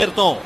Everton.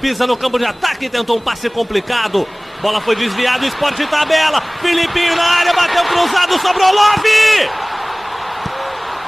Pisa no campo de ataque, tentou um passe complicado. Bola foi desviada, esporte tabela. Filipinho na área, bateu cruzado, sobrou Love!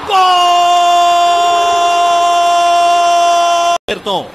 Gol! Everton.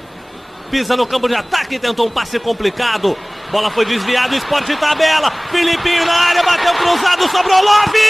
Pisa no campo de ataque, tentou um passe complicado. Bola foi desviada, esporte tabela. Filipinho na área, bateu cruzado, sobrou Love!